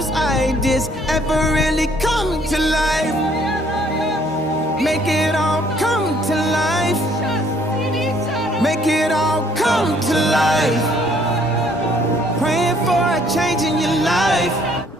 those ideas ever really come to life. Make it all come to life. Make it all come to life. Praying for a change in your life.